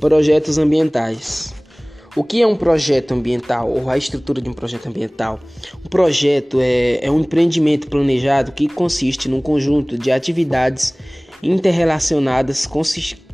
Projetos ambientais. O que é um projeto ambiental ou a estrutura de um projeto ambiental? Um projeto é, é um empreendimento planejado que consiste num conjunto de atividades interrelacionadas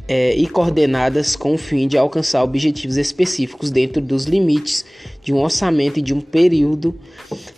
é, e coordenadas com o fim de alcançar objetivos específicos dentro dos limites de um orçamento e de um período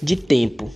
de tempo.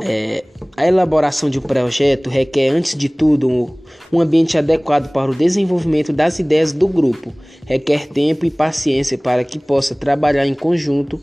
É, a elaboração de um projeto requer, antes de tudo, um, ambiente adequado para o desenvolvimento das ideias do grupo. Requer tempo e paciência para que possa trabalhar em conjunto,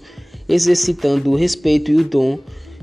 exercitando o respeito e o dom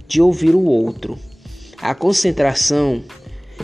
de ouvir o outro. A concentração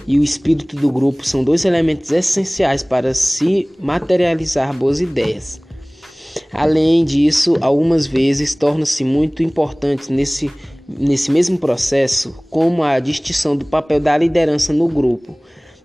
e o espírito do grupo são dois elementos essenciais para se materializar boas ideias. Além disso, algumas vezes torna-se muito importante nesse nesse mesmo processo, como a distinção do papel da liderança no grupo,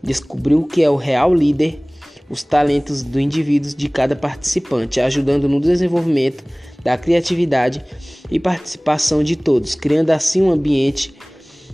descobriu o que é o real líder, os talentos do indivíduo de cada participante, ajudando no desenvolvimento da criatividade e participação de todos, criando assim um ambiente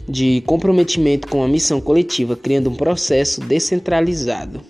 de comprometimento com a missão coletiva, criando um processo descentralizado.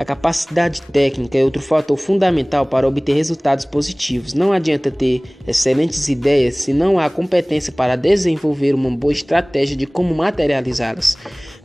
A capacidade técnica é outro fator fundamental para obter resultados positivos. Não adianta ter excelentes ideias se não há competência para desenvolver uma boa estratégia de como materializá-las.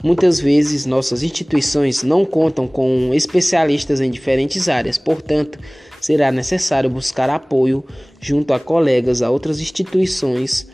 Muitas vezes nossas instituições não contam com especialistas em diferentes áreas, portanto, será necessário buscar apoio junto a colegas, a outras instituições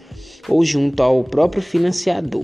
ou junto ao próprio financiador.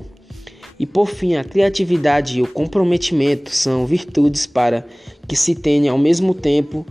E por fim, a criatividade e o comprometimento são virtudes para que se tenha ao mesmo tempo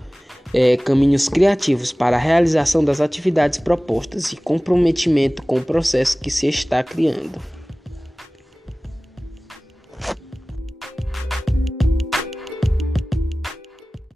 é, caminhos criativos para a realização das atividades propostas e comprometimento com o processo que se está criando.